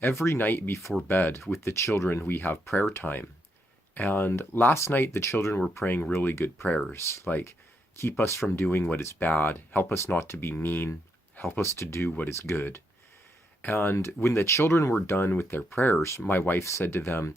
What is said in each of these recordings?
Every night before bed with the children, we have prayer time. And last night, the children were praying really good prayers, like, keep us from doing what is bad, help us not to be mean, help us to do what is good. And when the children were done with their prayers, my wife said to them,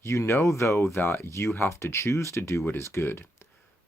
You know, though, that you have to choose to do what is good.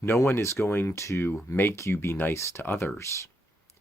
No one is going to make you be nice to others.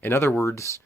In other words,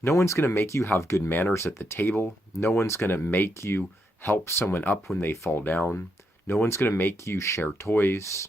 no one's going to make you have good manners at the table. No one's going to make you help someone up when they fall down. No one's going to make you share toys.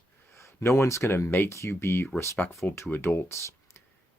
No one's going to make you be respectful to adults.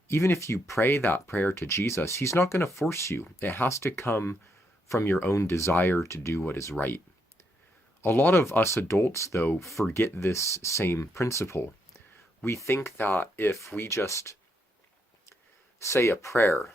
Even if you pray that prayer to Jesus, He's not going to force you. It has to come from your own desire to do what is right. A lot of us adults, though, forget this same principle. We think that if we just say a prayer,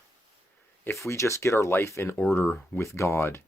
if we just get our life in order with God,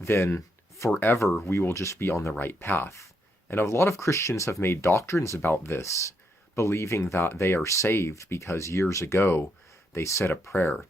then forever we will just be on the right path. And a lot of Christians have made doctrines about this, believing that they are saved because years ago they said a prayer,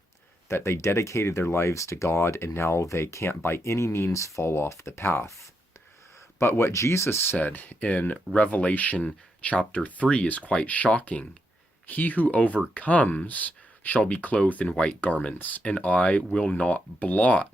that they dedicated their lives to God and now they can't by any means fall off the path. But what Jesus said in Revelation chapter 3 is quite shocking. He who overcomes shall be clothed in white garments, and I will not blot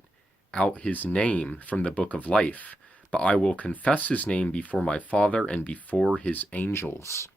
out his name from the book of life, but I will confess his name before my Father and before his angels.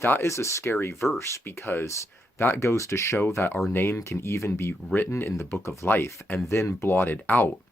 That is a scary verse because that goes to show that our name can even be written in the book of life and then blotted out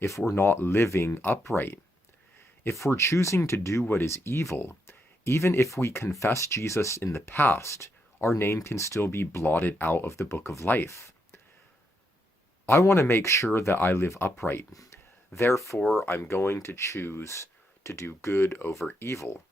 if we're not living upright. If we're choosing to do what is evil, even if we confess Jesus in the past, our name can still be blotted out of the book of life. I want to make sure that I live upright. Therefore, I'm going to choose to do good over evil.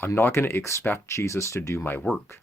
I'm not going to expect Jesus to do my work.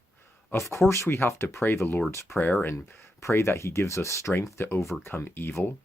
Of course, we have to pray the Lord's Prayer and pray that He gives us strength to overcome evil.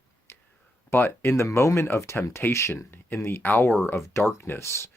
But in the moment of temptation, in the hour of darkness,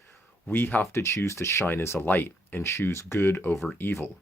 we have to choose to shine as a light and choose good over evil.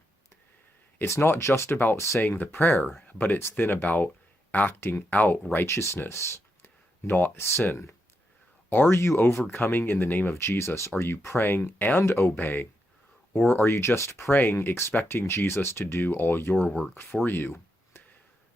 It's not just about saying the prayer, but it's then about acting out righteousness, not sin. Are you overcoming in the name of Jesus? Are you praying and obeying? Or are you just praying, expecting Jesus to do all your work for you?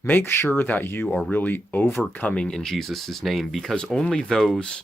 Make sure that you are really overcoming in Jesus' name, because only those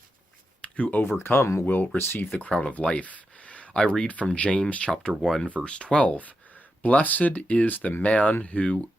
who overcome will receive the crown of life. I read from James chapter 1 verse 12. Blessed is the man who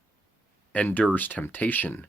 endures temptation,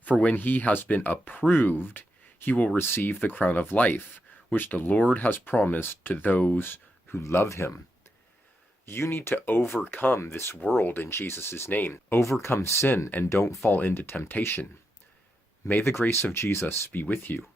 for when he has been approved, he will receive the crown of life, which the Lord has promised to those who love him. You need to overcome this world in Jesus' name. Overcome sin and don't fall into temptation. May the grace of Jesus be with you.